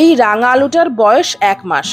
এই রাঙা আলুটার বয়স এক মাস।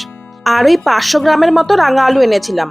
আর ওই পাঁচশো গ্রামের মতো রাঙা আলু এনেছিলাম।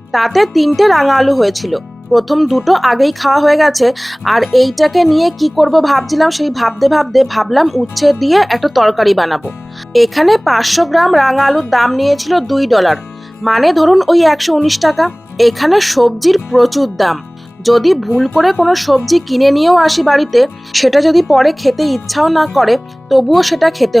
তাতে তিনটে রাঙা আলু হয়েছিল। প্রথম দুটো আগেই খাওয়া হয়ে গেছে। আর এইটাকে নিয়ে কি করব ভাবছিলাম, সেই ভাবতে ভাবতে ভাবলাম উচ্ছে দিয়ে একটা তরকারি বানাবো। এখানে পাঁচশো গ্রাম রাঙা আলুর দাম নিয়েছিল দুই ডলার। মানে ধরুন ওই একশো উনিশ টাকা। এখানে সবজির প্রচুর দাম। যদি ভুল করে কোনো সবজি কিনে নিয়েও আসি বাড়িতে, সেটা যদি পরে খেতে ইচ্ছাও না করে, তবুও সেটা খেতে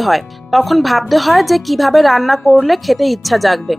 হয়। তখন ভাবতে হয় যে কীভাবে রান্না করলে খেতে ইচ্ছা জাগবে।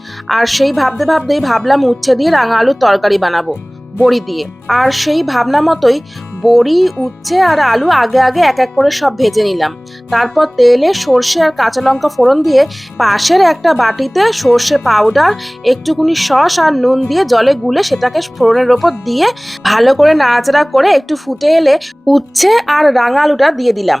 আর সেই ভাবতে ভাবতেই ভাবলাম উচ্ছে দিয়ে রাঙা আলুর তরকারি বানাবো। বড়ি দিয়ে। আর সেই ভাবনা মতোই বড়ি, উচ্ছে আর আলু আগে আগে এক এক করে সব ভেজে নিলাম। তারপর তেলে সর্ষে আর কাঁচা লঙ্কা ফোড়ন দিয়ে পাশের একটা বাটিতে সর্ষে পাউডার একটুকুনি সস আর নুন দিয়ে জলে গুলে সেটাকে ফোড়নের ওপর দিয়ে ভালো করে নাড়াচাড়া করে একটু ফুটে এলে উচ্ছে আর রাঙা আলুটা দিয়ে দিলাম।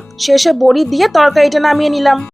শেষে বড়ি দিয়ে তরকারিটা নামিয়ে নিলাম।